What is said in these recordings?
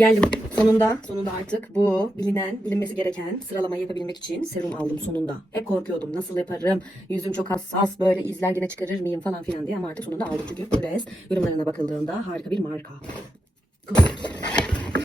Geldim. Sonunda, sonunda artık bu bilinen, bilinmesi gereken sıralamayı yapabilmek için serum aldım sonunda. Hep korkuyordum. Nasıl yaparım? Yüzüm çok hassas. Böyle izler çıkarır mıyım falan filan diye. Ama artık sonunda aldım. Çünkü Pures yorumlarına bakıldığında harika bir marka.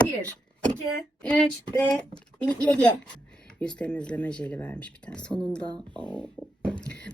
Bir, iki, üç ve minik bir hediye. Yüz temizleme jeli vermiş bir tane. Sonunda. Oo.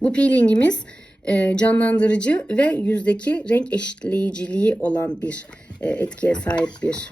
Bu peelingimiz e, canlandırıcı ve yüzdeki renk eşitleyiciliği olan bir etkiye sahip bir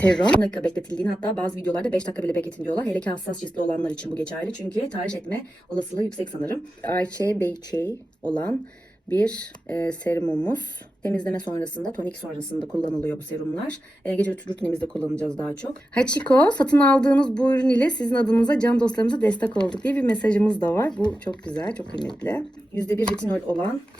serum. 10 dakika bekletildiğini hatta bazı videolarda 5 dakika bile bekletin diyorlar. Hele ki hassas ciltli olanlar için bu geçerli. Çünkü tahriş etme olasılığı yüksek sanırım. Ayçe Beyçey olan bir e, serumumuz. Temizleme sonrasında, tonik sonrasında kullanılıyor bu serumlar. E, gece rutinimizde kullanacağız daha çok. Hachiko, satın aldığınız bu ürün ile sizin adınıza can dostlarımıza destek olduk diye bir mesajımız da var. Bu çok güzel, çok kıymetli. %1 retinol olan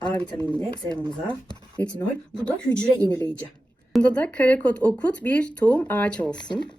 A vitaminli serumumuza retinol. Bu da hücre yenileyici. Bunda da karekot okut bir tohum ağaç olsun.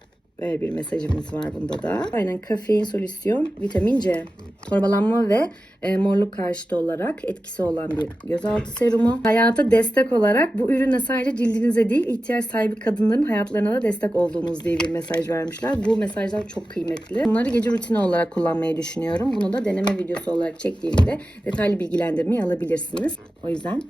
Böyle bir mesajımız var bunda da. Aynen kafein solüsyon, vitamin C. Torbalanma ve e, morluk karşıtı olarak etkisi olan bir gözaltı serumu. Hayata destek olarak bu ürünle sadece cildinize değil ihtiyaç sahibi kadınların hayatlarına da destek olduğunuz diye bir mesaj vermişler. Bu mesajlar çok kıymetli. Bunları gece rutini olarak kullanmayı düşünüyorum. Bunu da deneme videosu olarak çektiğimde detaylı bilgilendirmeyi alabilirsiniz. O yüzden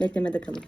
beklemede kalın.